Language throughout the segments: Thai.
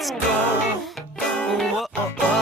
Let's go. Whoa, oh, oh, uh, uh, uh.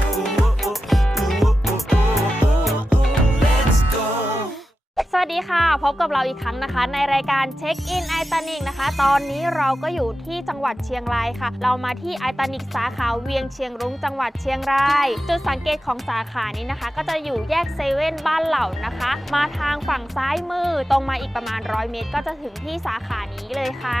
ค่ะ พบกับเราอีกครั้งนะคะ ในรายการเช็คอินไอตานิกนะคะ ตอนนี้เราก็อยู่ที่จังหวัดเชียงรายค่ะ เรามาที่ไอตานิกสาขาเวียงเชียงรุ้งจังหวัดเชียงราย จุดสังเกตของสาขานี้นะคะ ก็จะอยู่แยกเซเว่นบ้านเหล่านะคะ มาทางฝั่งซ้ายมือตรงมาอีกประมาณ 100 เมตร ก็จะถึงที่สาขานี้เลยค่ะ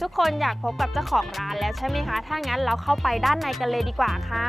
ทุกคนอยากพบกับเจ้าของร้านแล้วใช่ไหมคะ ถ้างั้นเราเข้าไปด้านในกันเลยดีกว่าค่ะ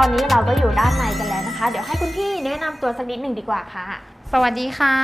ตอนนี้เราก็อยู่ด้านในกันแล้วนะคะ เดี๋ยวให้คุณพี่แนะนำตัวสักนิดหนึ่งดีกว่าค่ะ สวัสดีค่ะ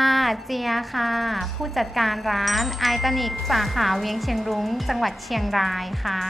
เจียค่ะ ผู้จัดการร้านไอตานิกสาขาเวียงเชียงรุ้ง จังหวัดเชียงรายค่ะ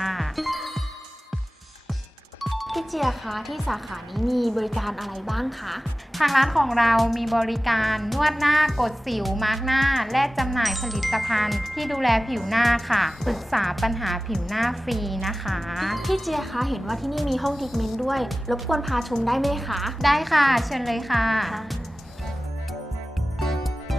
พี่เจียคะที่สาขานี้มีบริการอะไรบ้างคะทางร้านของเรามีบริการนวดหน้ากดสิวมาร์กหน้า และจำหน่ายผลิตภัณฑ์ ที่ดูแลผิวหน้าค่ะปรึกษาปัญหาผิวหน้าฟรีนะคะ พี่เจียคะเห็นว่าที่นี่มีห้องทรีทเมนต์ด้วย รบกวนพาชมได้ไหมคะ ได้ค่ะ เชิญเลยค่ะ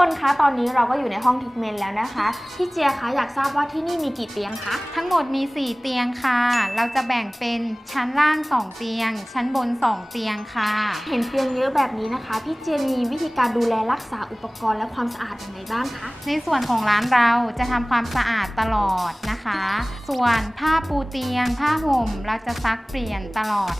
คนคะตอนนี้เราก็อยู่ในห้องทรีทเมนต์แล้วนะคะพี่เจียคะอยากทราบว่าที่นี่มีกี่เตียงคะทั้งหมดมี 4 เตียงค่ะ เราจะแบ่งเป็นชั้นล่าง 2 เตียง ชั้นบน 2 เตียงค่ะ เห็นเตียงเยอะแบบนี้นะคะพี่เจียมีวิธีการดูแลรักษาอุปกรณ์และความสะอาดอย่างไรบ้างคะในส่วนของร้านเราจะทำความสะอาดตลอดนะคะ ส่วนผ้าปูเตียง ผ้าห่มเราจะซักเปลี่ยนตลอด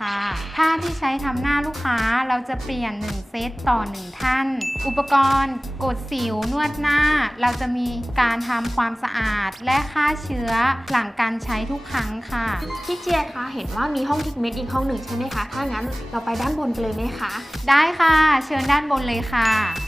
ค่ะ ผ้าที่ใช้ทำหน้าลูกค้าเราจะเปลี่ยน 1 เซตต่อ 1 ท่าน อุปกรณ์กดสิวนวดหน้า เราจะมีการทำความสะอาดและฆ่าเชื้อหลังการใช้ทุกครั้งค่ะ พี่เจียคะเห็นว่ามีห้องทรีทเมนต์อีกห้องหนึ่งใช่ไหมคะ ถ้างั้นเราไปด้านบนกันเลยไหมคะ ได้ค่ะ เชิญด้านบนเลยค่ะ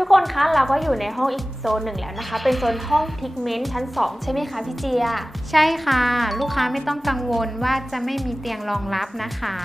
ทุกคนคะเราก็อยู่ในห้องอีกโซนหนึ่งแล้วนะคะ เป็นโซนห้องทรีทเมนต์ชั้น 2 ใช่ไหมคะพี่เจีย ใช่ค่ะ ลูกค้าไม่ต้องกังวลว่าจะไม่มีเตียงรองรับนะคะ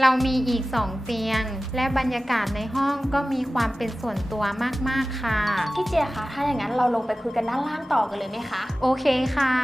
เรามีอีก 2 เตียง และบรรยากาศในห้องก็มีความเป็นส่วนตัวมากๆค่ะ พี่เจียคะถ้าอย่างนั้นเราลงไปคุยกันด้านล่างต่อกันเลยไหมคะ โอเคค่ะ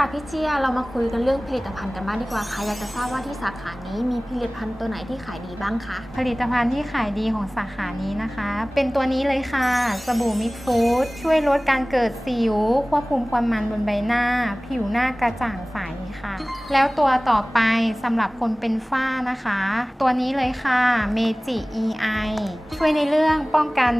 ค่ะพี่เจียเรามาคุยกันเรื่องผลิตภัณฑ์กันบ้างดีกว่าค่ะอยากจะทราบว่าที่สาขานี้มีผลิตภัณฑ์ตัวไหนที่ขายดีบ้างคะผลิตภัณฑ์ที่ขายดีของสาขานี้นะคะ เป็นตัวนี้เลยค่ะ สบู่มิกฟูดช่วยลดการเกิดสิว ควบคุมความมันบนใบหน้า ผิวหน้ากระจ่างใสค่ะ แล้วตัวต่อไปสำหรับคนเป็นฝ้านะคะ ตัวนี้เลยค่ะเมจิ EI ช่วยในเรื่องป้องกัน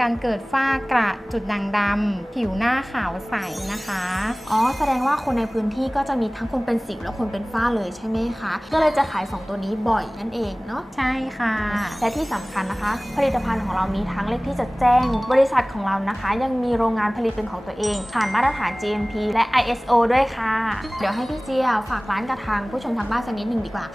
การเกิดฝ้ากระจุดด่างดำผิวหน้าขาวใสนะคะอ๋อแสดงว่าคนในพื้นที่ก็จะมีทั้งคนเป็นสิวและคนเป็นฝ้าเลยใช่ไหมคะ ก็เลยจะขาย 2 ตัวนี้บ่อยนั่นเองเนาะ ใช่ค่ะ และที่สำคัญนะคะ ผลิตภัณฑ์ของเรามีทั้งเลขที่จะแจ้ง บริษัทของเรานะคะ ยังมีโรงงานผลิตเป็นของตัวเอง ผ่านมาตรฐาน GMP และ ISO ด้วยค่ะ เดี๋ยวให้พี่เจียฝากร้านกับทางผู้ชมทางบ้านสักนิดหนึ่งดีกว่า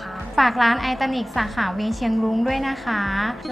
ค่ะ ฝากร้านไอตานิกสาขาเวียงเชียงรุ้งด้วยนะคะ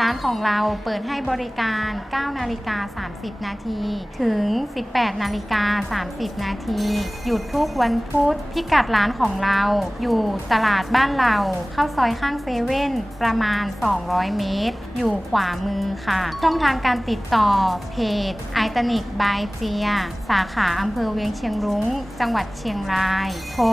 ร้านของเราเปิดให้บริการ 9 นาฬิกา 30 นาที ถึง 18 นาฬิกา 30 นาที หยุดทุกวันพุธพิกัดร้านของเรา อยู่ตลาดบ้านเรา เข้าซอยข้างเซเว่นประมาณ 200 เมตร อยู่ขวามือค่ะ ช่องทางการติดต่อเพจไอตานิกบายเจีย สาขาอำเภอเวียงเชียงรุ้ง จังหวัดเชียงราย โทร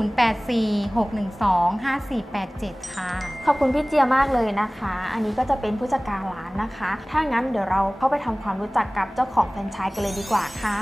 0846125487 ค่ะ ขอบคุณพี่เจียมากเลยนะคะ อันนี้ก็จะเป็นผู้จัดการร้านนะคะ ถ้างั้นเดี๋ยวเราเข้าไปทำความรู้จักกับเจ้าของแฟรนไชส์กันเลยดีกว่าค่ะ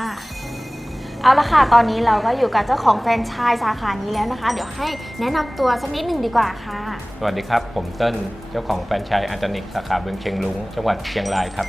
เอาละค่ะ ตอนนี้เราก็อยู่กับเจ้าของแฟรนไชส์สาขานี้แล้วนะคะ เดี๋ยวให้แนะนำตัวสักนิดหนึ่งดีกว่าค่ะ สวัสดีครับ ผมเติ้ลเจ้าของแฟรนไชส์อัลตานิกสาขาเบืองเชียงรุ้งจังหวัดเชียงรายครับ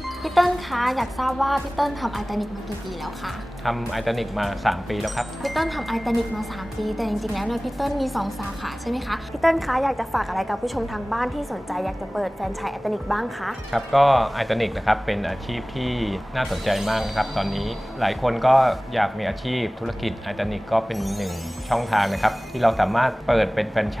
พี่เติ้ลคะ อยากทราบว่าพี่เติ้ลทำอัลตานิกมากี่ปีแล้วคะทำไอตานิกมา 3 ปีแล้วครับ พี่เติ้ลทำไอตานิกมา 3 ปี แต่จริงๆ แล้วเนี่ยพี่เติ้ลมี 2 สาขาใช่ไหมคะ พี่เติ้ลคะอยากจะฝากอะไรกับผู้ชมทางบ้านที่สนใจอยากจะเปิดแฟรนไชส์ไอตานิกบ้างคะ ครับ ก็ไอตานิกนะครับเป็นอาชีพที่น่าสนใจมากนะครับ ตอนนี้หลายคนก็อยากมีอาชีพธุรกิจไอตานิกก็เป็นหนึ่งช่องทางนะครับที่เราสามารถเปิดเป็นแฟรนไช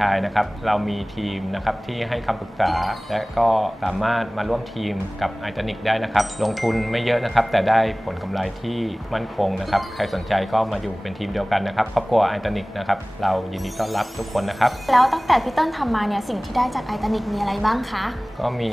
ส์นะครับเรามีทีมนะครับที่ให้คำปรึกษา และก็สามารถมาร่วมทีมกับไอตานิกได้นะครับลงทุนไม่เยอะนะครับแต่ได้ผลกำไรที่มั่นคงนะครับ ใครสนใจก็มาอยู่เป็นทีมเดียวกันนะครับ ครอบครัวไอตานิกนะครับ เรายินดีต้อนรับทุกคนนะครับ แล้วตั้งแต่พี่เติ้ลทำมาเนี่ยสิ่งที่ได้จากไอตานิกมีอะไรบ้างคะ ก็มี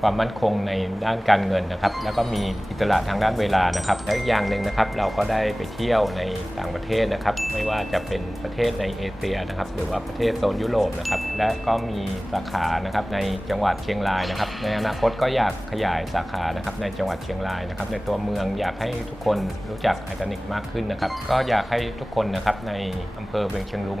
ความมั่นคงในด้านการเงินนะครับ แล้วก็มีอิสระทางด้านเวลานะครับ และอีกอย่างหนึ่งนะครับ เราก็ได้ไปเที่ยวในต่างประเทศนะครับ ไม่ว่าจะเป็นประเทศในเอเชียนะครับ หรือว่าประเทศโซนยุโรปนะครับ และก็มีสาขานะครับในจังหวัดเชียงรายนะครับ ในอนาคตก็อยากขยายสาขานะครับในจังหวัดเชียงรายนะครับ ในตัวเมืองอยากให้ทุกคนรู้จักไอตานิกมากขึ้นนะครับ ก็อยากให้ทุกคนนะครับในอำเภอเวียงเชียงรุ้ง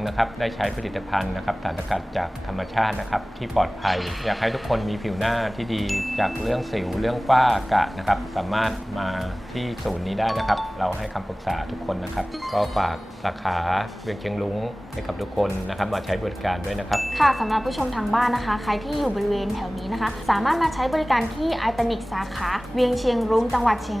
นะครับได้ใช้ผลิตภัณฑ์นะครับสารสกัดจากธรรมชาตินะครับที่ปลอดภัย อยากให้ทุกคนมีผิวหน้าที่ดีจากเรื่องสิวเรื่องฝ้ากระนะครับ สามารถมาที่ศูนย์นี้ได้นะครับ เราให้คำปรึกษาทุกคนนะครับ ก็ฝากสาขาเวียงเชียงรุ้งให้กับทุกคนนะครับมาใช้บริการด้วยนะครับ ค่ะสำหรับผู้ชมทางบ้านนะคะ ใครที่อยู่บริเวณแถวนี้นะคะ สามารถมาใช้บริการที่ไอตานิกสาขา เวียงเชียงรุ้งจังหวัดเชียง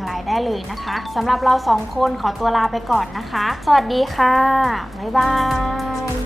รายได้เลยนะคะสำหรับเราสองคนขอตัวลาไปก่อนนะคะ สวัสดีค่ะ บ๊ายบาย